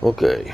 Okej.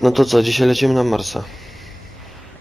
No to co, dzisiaj lecimy na Marsa.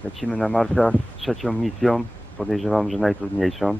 Lecimy na Marsa z trzecią misją. Podejrzewam, że najtrudniejszą.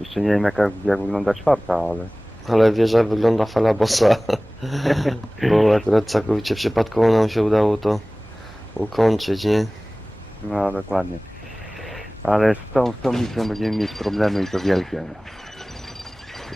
Jeszcze nie wiem jaka, jak wygląda czwarta, ale Ale wieża wygląda fala bossa. Bo akurat całkowicie przypadkowo nam się udało to ukończyć, nie? no dokładnie. Ale z tą, z tą misją będziemy mieć problemy i to wielkie.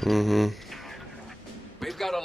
Mhm. We've got a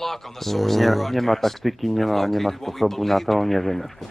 Nie, nie ma taktyki, nie ma, nie ma sposobu na to, nie wiem jak to.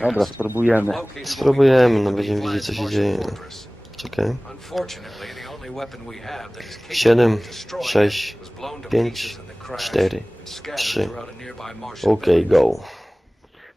Dobra, spróbujemy. Spróbujemy, no będziemy the wiedzieć co się dzieje. Czekaj. Unfortunately, the only weapon we have that is capable Siedem, of destroying it sześć, was blown to pięć, pieces in the crash cztery, and scattered trzy. throughout a go.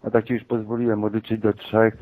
No tak ci już pozwoliłem odliczyć do trzech.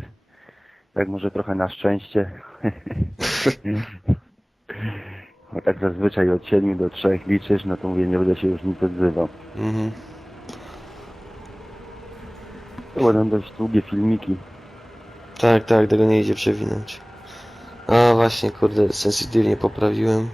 Tak może trochę na szczęście. Bo tak zazwyczaj od siedmiu do trzech liczysz, no to mówię, nie będę się już nic odzywał. Mhm. To będą dość długie filmiki. Tak, tak, tego nie idzie przewinąć. A właśnie, kurde, sensitivity nie poprawiłem.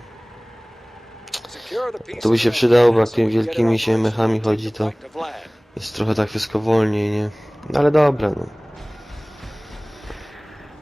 To by się przydało, bo jak tymi wielkimi się mechami chodzi, to jest trochę tak wszystko wolniej, nie? No ale dobra, no.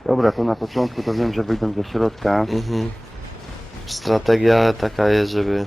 Dobra, to na początku to wiem, że wyjdą ze środka. Mhm. Strategia taka jest, żeby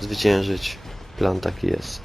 zwyciężyć. Plan taki jest.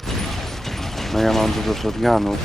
No ja mam dużo shotgunów.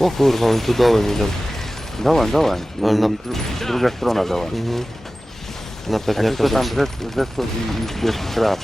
O kurwa, oni tu dołem idą. Dołem, dołem. I Ale na- dru druga strona dołem. Mhm. Na Jak pewniaka tylko tam zes- zeskocz i, i zbierz trap.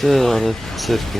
Ty, ale cyrki.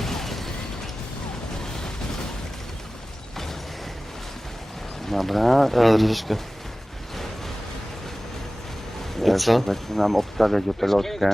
Dobra. Troszeczkę. I co? Zaczynam obstawiać opelotkę.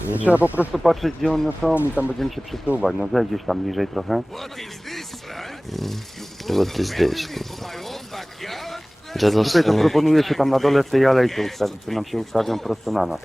Mhm. Trzeba po prostu patrzeć gdzie one są i tam będziemy się przesuwać. No zejdziesz tam niżej trochę. What is this? kurwa? Tutaj to proponuje się tam na dole w tej alejce ustawić, to nam się ustawią prosto na nas.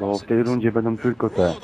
Bo w tej rundzie będą tylko te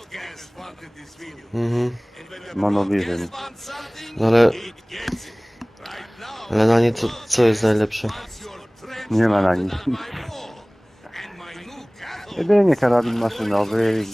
Mhm. monovision. No ale... Ale na nie co, co jest najlepsze? Nie ma na nich. Jedynie karabin maszynowy.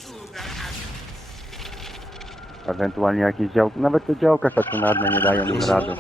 Ewentualnie jakieś działka. Nawet te działka stacjonarne nie dają im rady.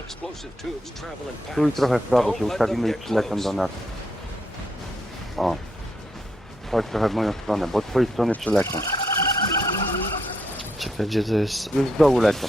Tu i trochę w prawo się ustawimy i przylecą do nas. O. Chodź trochę w moją stronę, bo od twojej strony przylecą. Czekaj, gdzie to jest? Już z dołu lecą.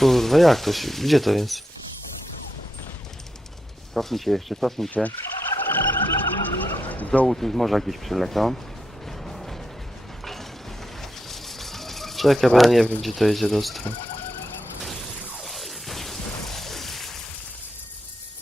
Kurwa, jak to się... Gdzie to jest? Cofnij się jeszcze, cofnij się. Z dołu tu z morza gdzieś przylecą. Czekaj, bo ja nie wiem, gdzie to jest dziadostwo.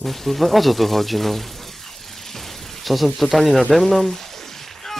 No kurwa, o co tu chodzi, no? Co, są totalnie nade mną?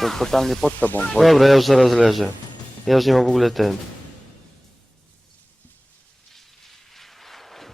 To totalnie pod tobą. Wojtek. Dobra, ja już zaraz leżę. Ja już nie mam w ogóle ten.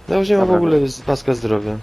Ja już nie mam w Dobra. ogóle z paska zdrowia.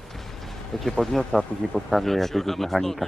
To cię podniosę, a później postawię jakiegoś mechanika.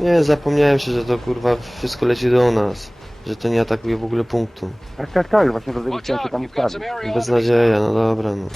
Nie, zapomniałem się, że to kurwa wszystko leci do nas. Że to nie atakuje w ogóle punktu. Tak, tak, tak, właśnie do tego chciałem się tam ustawić. Beznadzieja, no dobra, no.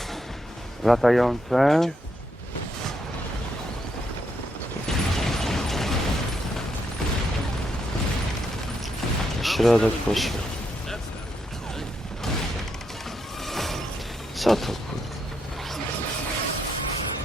Latające. Środek poszło. Co to kurwa?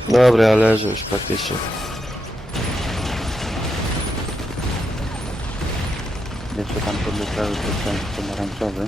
Dobra, ja leżę już praktycznie. Jeszcze tam podleciały ten pomarańczowy.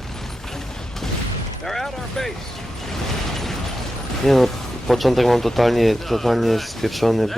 Nie no, początek mam totalnie, totalnie spieprzony, bo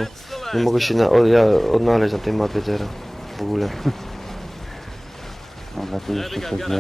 nie mogę się na, o, ja odnaleźć na tej mapie teraz. W ogóle. Dobra, tu jeszcze coś jest.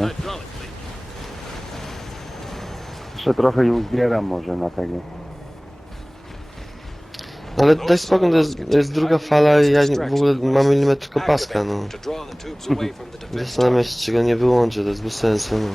Jeszcze trochę i uzbieram może na tego. Ale daj spokój, to jest, to jest druga fala i ja nie, w ogóle mam milimetr tylko paska, no. Defense Zastanawiam się, czy go nie wyłączę, to jest bez sensu, no.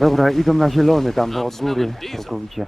Dobra, idą na zielony tam, no, od góry całkowicie.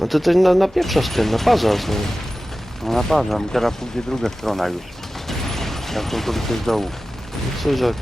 No to ty na, napieprzasz ten, naparzasz, no. No naparzam teraz pójdzie druga strona już. Tam całkowicie z dołu. No Cóż, jak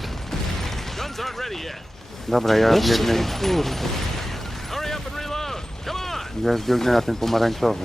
ready yet. Dobra, ja Jeszcze biegnę, to, kurde. Hurry up and reload. Come on. ja biegnę na ten pomarańczowy.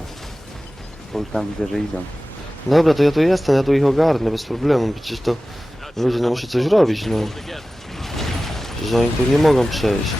Bo już tam widzę, że idą. Dobra, to ja tu jestem, ja tu ich ogarnę, bez problemu. Przecież to ludzie, no much coś robić, no. together. Że oni tu nie mogą przejść.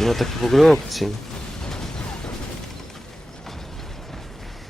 Nie ma takiej w ogóle opcji.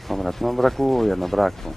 Dobra, no brakuje, no brakło.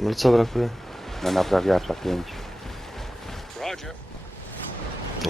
No co brakuje? Na naprawiacza 5.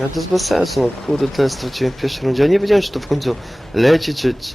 Ale to jest bez sensu, no kurde, tyle straciłem w pierwszej rundzie. Ja nie wiedziałem, czy to w końcu leci, czy... czy,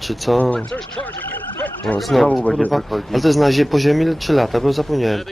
czy co. There's charging you. Quick, O, take Znowu znowu, będzie kurwa. wychodzić. Ale to jest na zie po ziemi czy lata? Bo zapomniałem.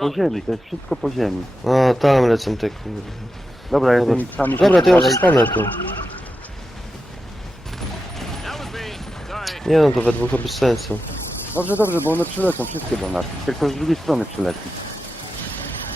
Po ziemi, to jest wszystko po ziemi. A, tam lecą te kurde. Dobra, ja Dobra. tymi psami Dobra, to ja już dalej... zostanę tu. Nie no, to we dwóch to bez sensu. Dobrze, dobrze, bo one przylecą wszystkie do nas. Tylko z drugiej strony przyleci.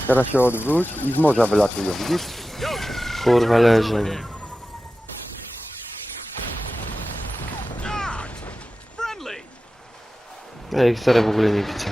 Teraz się odwróć i z morza wylatują, widzisz? Kurwa, friendly. Ja ich w ogóle nie widzę.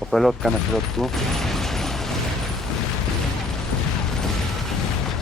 Opelotka na środku.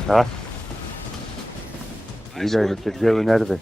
Tak? Widać, że cię wzięły nerwy.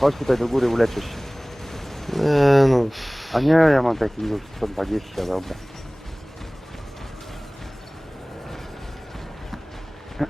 Chodź tutaj do góry, uleczysz się. Nie no, A nie, ja mam taki już 120, dobra.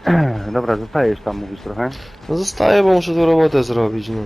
Dobra, zostajesz tam, mówisz trochę? no zostaję, bo muszę tu robotę zrobić, no.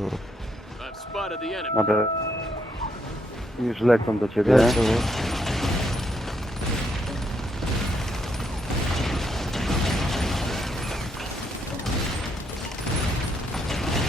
Dobra. Już lecą do ciebie. Lecę, no.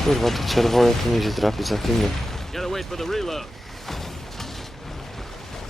Kurwa, to czerwone tu nie się trafi za chwilę.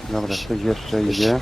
Dobra, ktoś jeszcze idzie.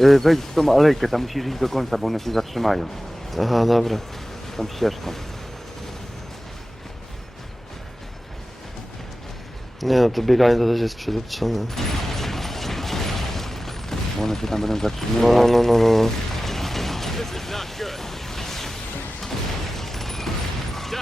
Y, Wejdź w tą alejkę, tam musisz iść do końca, bo one się zatrzymają. Aha, dobra. Tą ścieżką. Nie no, to bieganie to też jest przedupczone. Bo one się tam będą No, no, zatrzymywać. no, no, no. This is not good. Die.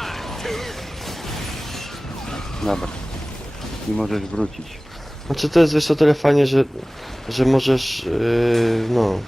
Dobra. I możesz wrócić. Znaczy to jest wiesz o tyle fajnie, że, że możesz, yy, no,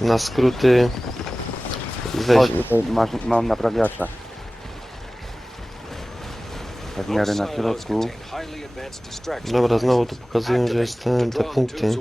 na skróty Chodź, tutaj masz, mam naprawiacza. Tak w miarę na środku. Dobra, znowu tu pokazują, że jest ten, te punkty.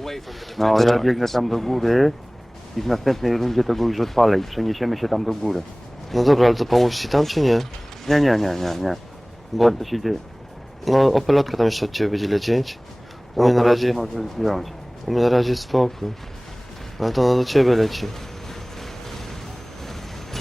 No, ja biegnę tam do góry i w następnej rundzie to go już odpalę i przeniesiemy się tam do góry. No dobra, ale to pomóż ci tam czy nie? Nie, nie, nie, nie, nie. Bo, Co się dzieje? No, opelotka tam jeszcze od ciebie będzie lecieć. U mnie na razie, zdjąć. u mnie na razie jest spokój. Ale to ona do ciebie leci.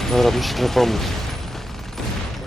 Dobra, muszę trochę pomóc.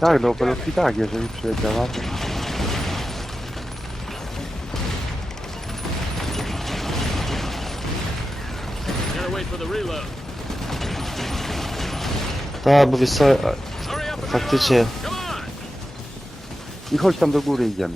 Tak, do opelówki tak, jeżeli przyleciała. to- Gotta wait for the reload. Tak, bo wiesz co, a, Hurry up and faktycznie. I chodź tam do góry idziemy.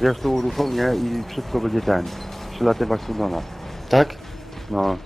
Wiesz, tu uruchomię i wszystko będzie ten. Przylatywać tu do nas. tak? No,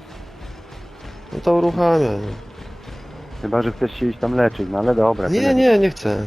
No to uruchamiaj. chyba, że chcesz się iść tam leczyć, no ale dobra. Nie, tyle. nie, nie chcę.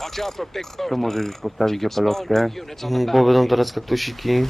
Watch out for big bird. Tu możesz już postawić opelotkę. Mhm, Bo będą teraz kaktusiki.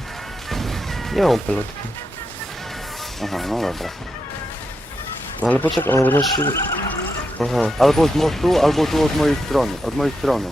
Nie mam pelotki. Aha, no dobra. No ale poczekaj, one będą szły... Aha, Albo z mostu, albo tu od mojej strony. Od mojej strony.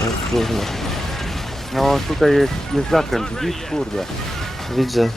tak, gówno. No tutaj jest, jest zakręt, widzisz? Kurde. Widzę.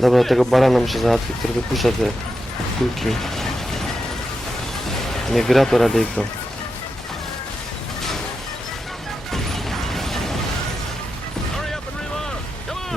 Dobra, tego barana muszę załatwić, który wypuszcza te kulki. Nie gra to radyjko.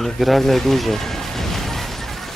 Nie gra jak najdłużej.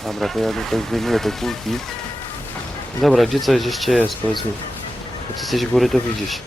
Dobra, to ja tutaj zdejmuję te kulki. Dobra, gdzie coś jeszcze jest, powiedz mi. Jak jesteś góry, to widzisz.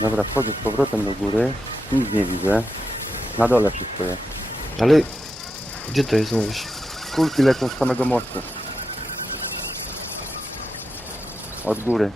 Dobra, wchodzę z powrotem do góry. Nic nie widzę. Na dole wszystko jest. Ale... Gdzie to jest, mówisz? Kulki lecą z samego mostu. Od góry.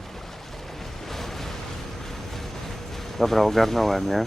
Dobra, ogarnąłem, nie?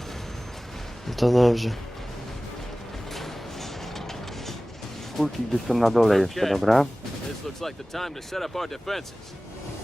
No to dobrze. Kulki gdzieś są na dole jeszcze, dobra? To.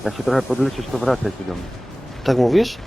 Jak się trochę podleczysz, to wracaj tu do mnie. Tak mówisz?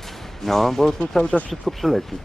No, bo tu cały czas wszystko przyleci.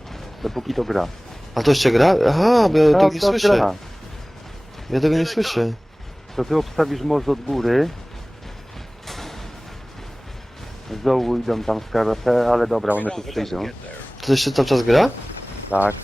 Dopóki to gra. A to jeszcze gra? Aha, bo ja tego Cały nie czas słyszę. gra. Ja tego nie słyszę. To ty obstawisz most od góry. Z dołu idą tam z karate, ale dobra, one tu przyjdą. To jeszcze cały czas gra? Tak,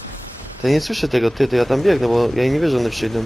To ja nie słyszę tego, ty, to ja tam biegnę, bo ja nie wierzę, że one przyjdą.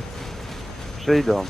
Przyjdą.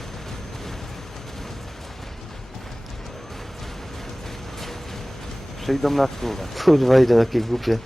Przyjdą na stówę. Kurwa, idę takie głupie.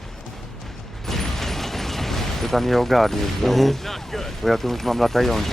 Ty tam je ogarniesz, z dołu, Mhm. Bo ja tu już mam latający.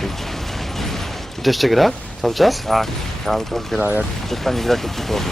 I to jeszcze gra? Cały czas? Tak, cały czas gra. Jak przestanie grać, to ci powiem.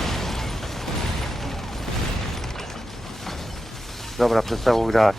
Dobra, przestało grać.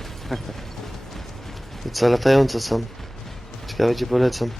I co, latające są. Ciekawe gdzie polecam.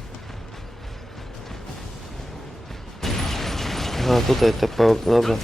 Aha, tutaj te po... Dobra,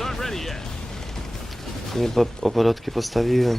nie po oporotki postawiłem.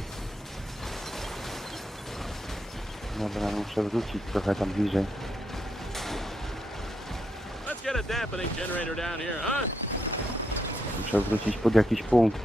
Dobra, muszę wrócić trochę tam bliżej. A? Muszę wrócić pod jakiś punkt.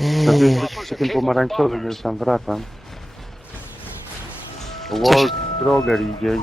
Jest Buffers przy tym pomarańczowym, już tam wracam. World Droger idzie.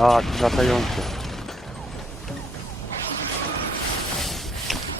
A, ci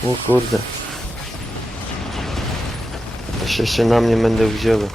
o kurde. Jeszcze, jeszcze na mnie będę wzięły.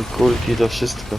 I kulki to wszystko.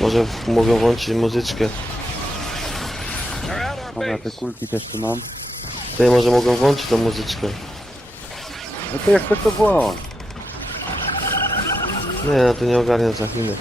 Może w- mogą włączyć muzyczkę. Dobra, te kulki też tu mam. Tutaj może mogą włączyć tą muzyczkę. No to jak chcesz to włącz. Nie, ja tu nie ogarniam za Chiny.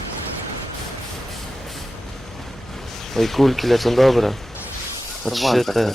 Oj, kulki lecą, dobra. Włączaj te.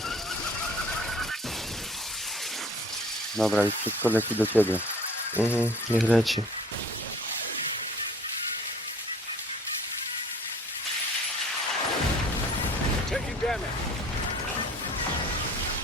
Dobra, już wszystko leci do ciebie. Mhm, niech leci.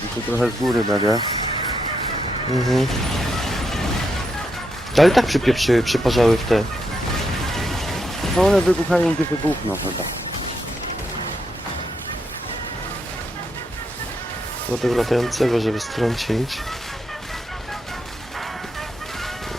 I tu trochę z góry będę. Mhm. Ale tak przypieprzyły, przyparzały w te. No one wybuchają gdzie wybuchną chyba. Do tego latającego, żeby strącić.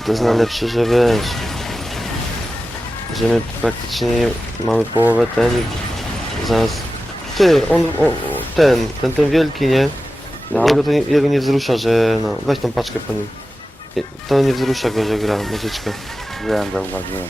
To jest najlepsze, że wiesz. Że my praktycznie mamy połowę ten i zaraz... Ty, on, o, ten, ten, ten wielki, nie? No. Jego, to nie, jego nie wzrusza, że no, weź tą paczkę po nim. To nie wzrusza go, że gra muzyczka. Wiem, zauważyłem.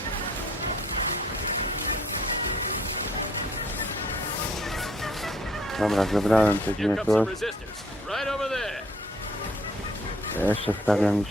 Dobra, zebrałem te Here comes some gniotło. resistance. Right over there. Ja jeszcze stawiam już...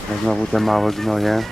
Jeszcze Znowu te małe gnoje.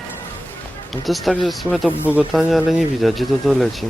No to jest tak, że słuchaj to bulgotanie, ale nie widać, gdzie to doleci.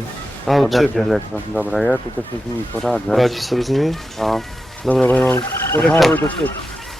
A, mnie ciebie. lecą. Dobra, ja tutaj się z nimi poradzę. Radzisz sobie z nimi? O, Dobra, bo ja mam... poleciały do ciebie.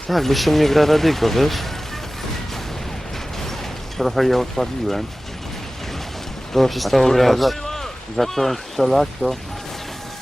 Tak, bo się u mnie gra radyko, wiesz? Trochę je osłabiłem. Dobra, przestało grać. za-. Zacząłem strzelać, to...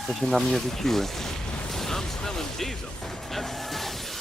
To się na mnie rzuciły.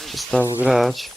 Przestało grać.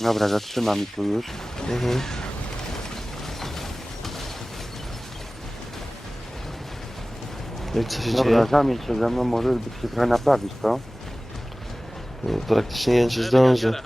Dobra, zatrzymam ich tu już. Mhm. No i co się Dobra, dzieje? zamień się ze mną, może by się trochę naprawić, to? No, praktycznie nie wiem, czy zdążę.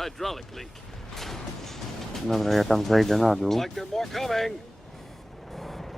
Dobra, ja tam zejdę na dół. like there more coming.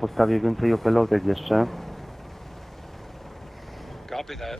Postawię więcej opelotek jeszcze. Copy that.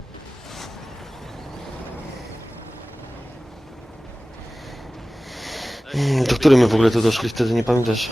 Mm, Do której my w ogóle tu doszli wtedy, nie pamiętasz?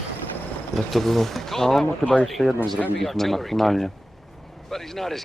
Jak to było? No, my chyba jeszcze jedną zrobiliśmy maksymalnie.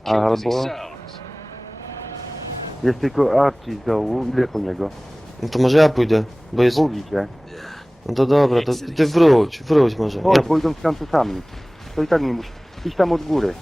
Albo-. Jest tylko Archie z dołu. Ile po niego? No to może ja pójdę, bo jest... Budzi cię. No to dobra, to ty wróć, wróć może. O, Ja... idą z kantusami. To i tak nie musi. Idź tam od góry.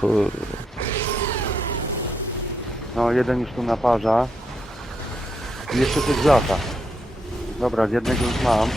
Kurde. No, jeden już tu naparza. I jeszcze coś lata. Dobra, z jednego już mam.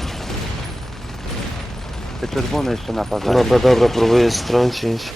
Te czerwone jeszcze naparzają. Dobra, dobra, próbuję strącić.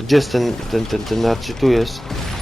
Gdzie jest ten, ten, ten, ten Archie? Tu jest.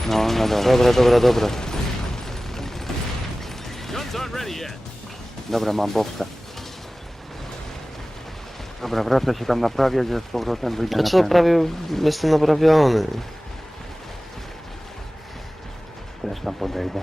No, na dole. Dobra, dobra, dobra. Dobra, mam bobka. Dobra, wraca się tam naprawiać, że z powrotem wyjdę Znaczy na ten. prawie jestem naprawiony. Też tam podejdę.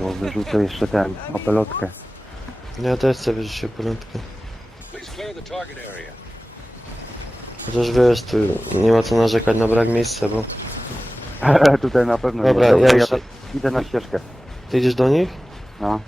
Bo wyrzucę jeszcze ten, opelotkę. Ja też chcę wyrzucić polętkę. Please clear the target area. Chociaż wiesz, tu nie ma co narzekać na brak miejsca, bo... Tutaj na pewno Dobra, nie. Dobra, ja już- idę na ścieżkę. Ty idziesz do nich? No.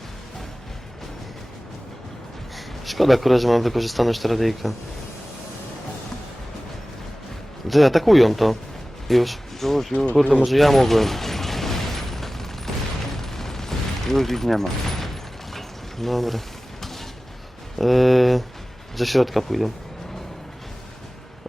Szkoda akurat, że mam wykorzystaność tradyjka. Ty atakują to. Już. Już, już, Kurde, już, może ja mogłem. już ich nie ma. Dobra. Yy, ze środka pójdą.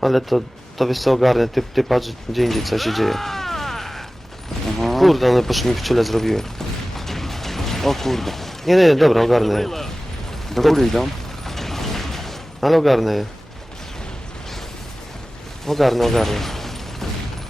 Ale to, to wiesz co ogarnę, ty, ty patrz gdzie indziej co się dzieje. Aha. Kurde, one poszły mi w czule zrobiły. O kurde. Nie, nie, dobra, ogarnę je. Do góry idą. Ale ogarnę je. Ogarnę, ogarnę.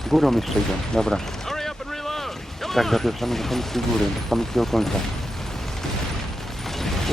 Górą jeszcze idą. Dobra. Hurry up and reload. Come Tak, zapieprzamy do samickiej góry, do samickiego końca.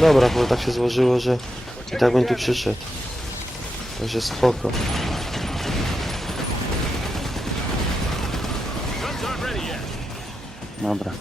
Dobra, bo tak się złożyło, że i tak bym tu przyszedł. Także spoko. Dobra.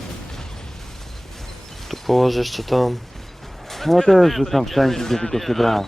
Położę jeszcze tą. No też rzucam wszędzie, gdzie tylko się da.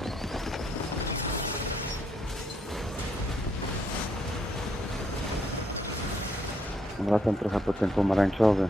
Wracam trochę po ten pomarańczowy.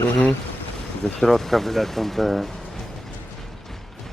Mhm. Ze środka wylecą te...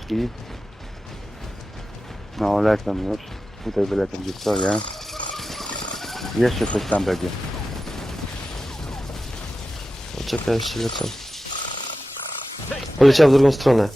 I... No, lecą już. Tutaj wylecą, gdzie stoję. Jeszcze coś tam będzie. Czekaj, jeszcze lecą. Poleciała w drugą stronę.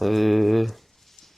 Yy...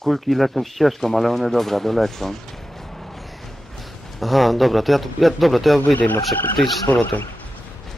Kulki lecą ścieżką, ale one dobra, dolecą. Aha, dobra, to ja tu, ja, dobra, to ja wyjdę im na przykład. Ty idź z powrotem.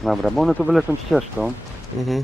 Dobra, bo one tu wylecą ścieżką. Mhm.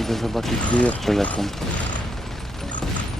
Idę zobaczyć, gdzie jeszcze lecą.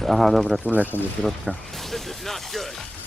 Aha, dobra, tu lecą do środka.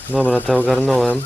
Dobra, to ja ogarnąłem.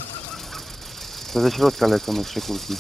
To ze środka lecą jeszcze kulki.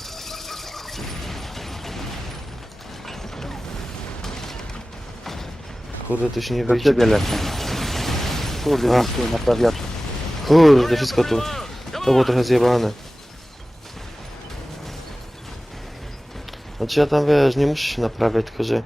Kurde, tu się nie Do wyjdzie. ciebie lecą. Kurde, Ach. tu naprawiacz. Kurde, wszystko tu. To było trochę zjebane. Znaczy ja tam wiesz, nie muszę się naprawiać, tylko że...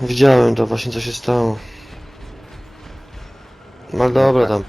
Widziałem to właśnie co się stało. No ale dobra tam.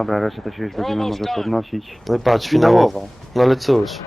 Dobra, resztę to się już będziemy może podnosić. No i patrz. Finałowo. No ale cóż.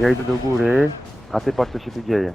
Ja idę do góry, a ty patrz co się tu dzieje.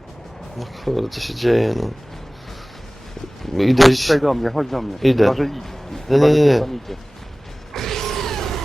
No kurde, co się dzieje, no. Idę iść... Chodź do mnie, chodź do mnie. Idę. Chyba, że idź. Nie, Chyba, nie, nie.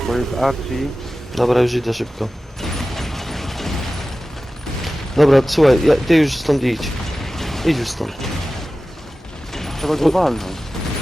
Bo jest Archie. Dobra, już idę szybko. Dobra, słuchaj, ja, ty już stąd idź. Idź już stąd. Trzeba go walnąć.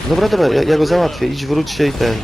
Dobra, dobra, ja, ja go załatwię. Idź, wróć się i ten.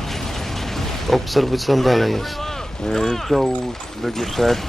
Obserwuj co tam dalej jest. Yy, Z dołu będzie szedł.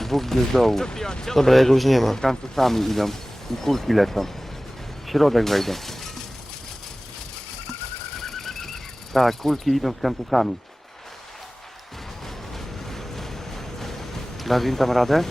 Dwóch idzie z dołu. Dobra, jego już nie ma. Kantusami idą. I kulki lecą. W środek wejdą. Tak, kulki idą z kantusami. Dasz im tam radę?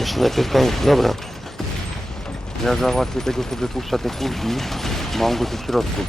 Muszę najpierw koń... Dobra. Ja załatwię tego, co wypuszcza te kulki. Mam go tu w środku.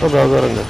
Dobra, ogarnę.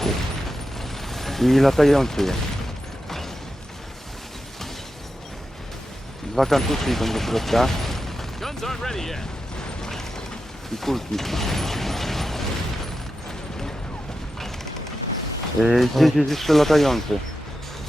I latający jest. Dwa kantusy idą do środka. Guns aren't ready yet. i kulki. Yy, gdzieś jest jeszcze latający.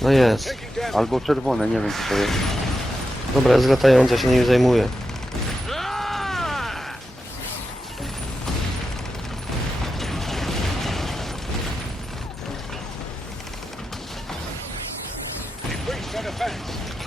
No jest. Albo czerwone, nie wiem co to jest. Dobra, jest latająca, się nim zajmuję.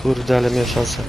Kurde, ale miał szansę.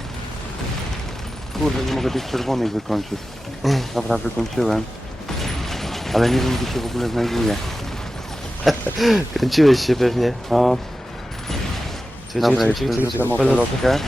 Kurde, nie mogę tych czerwonych wykończyć. Mm. Dobra, wykończyłem. Ale nie wiem gdzie się w ogóle znajduje. Kręciłeś się pewnie. No, dobra, jeszcze cyk, rzucam pelotkę. opelotkę.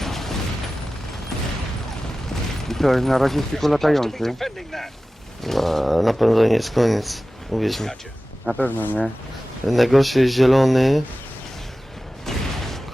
I co, na razie jest tylko latający. No, na pewno nie jest koniec. Uwierz mi. Na pewno nie. Najgorszy jest zielony.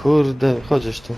Kurde, chodzisz tu.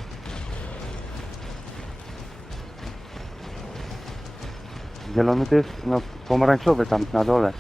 Zielony to jest no, pomarańczowy tam na dole.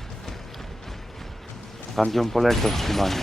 Tam gdzie on poleciał trzymanie.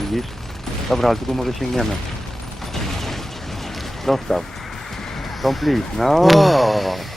Widzisz? Dobra, ale tu może sięgniemy. Dostaw. Complete. No,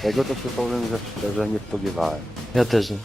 tego to się powiem, że szczerze nie spodziewałem. Ja też nie.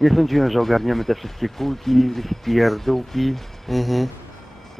Nie sądziłem, że ogarniemy te wszystkie kulki, spierdółki. Mhm.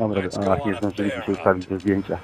Dobra, ach, nie zdążyliśmy się ustawić do zdjęcia.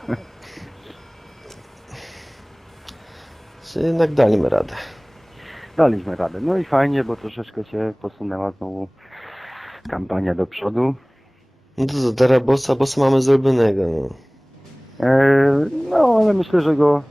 Czy jednak daliśmy radę. Daliśmy radę. No i fajnie, bo troszeczkę się posunęła znowu kampania do przodu. No to co, teraz bossa, bossa mamy zrobionego, no. Eee, no, ale myślę, że go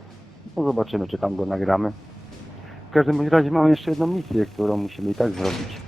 no zobaczymy, czy tam go nagramy. W każdym bądź razie mamy jeszcze jedną misję, którą musimy i tak zrobić.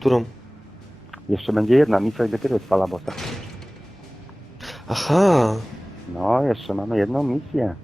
Którą? Jeszcze będzie jedna misja i dopiero jest fala bossa. Aha, No, jeszcze mamy jedną misję.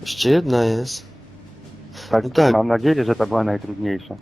jeszcze jedna jest. Tak, No tak. mam nadzieję, że to była najtrudniejsza.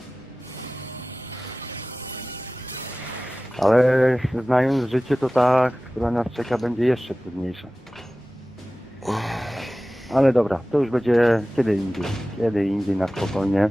Ale znając życie, to ta, która nas czeka, będzie jeszcze trudniejsza. Ale dobra, to już będzie kiedy indziej. Kiedy indziej na spokojnie.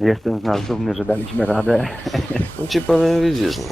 Jestem z nas dumny, że daliśmy radę. No ci powiem, widzisz, no.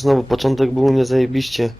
Znowu początek był niezajebiście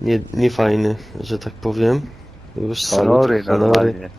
nie, niefajny, że tak powiem. Już salut, honory. normalnie.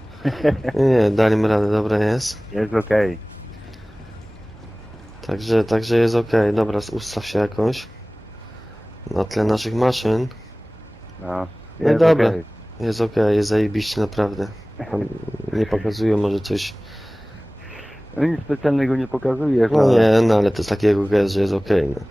Nie, nie, daliśmy radę, dobra jest. Jest okej. Także, także jest ok, dobra, ustaw się jakoś. Na tle naszych maszyn. No, No jest dobra. okej. Jest ok, jest zajebiście, naprawdę. Tam nie pokazują może coś. No nic specjalnego nie pokazujesz. No ale- nie, no ale to jest takiego gest, że jest ok. No.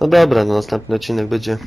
no dobra, no następny odcinek będzie.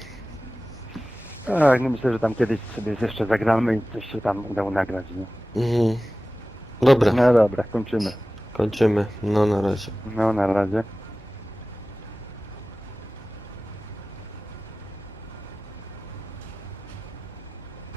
Tak, no myślę, że tam kiedyś sobie jeszcze zagramy i coś się tam udało nagrać, nie? Mhm. Dobra, No dobra, kończymy. kończymy. No na razie. No na razie.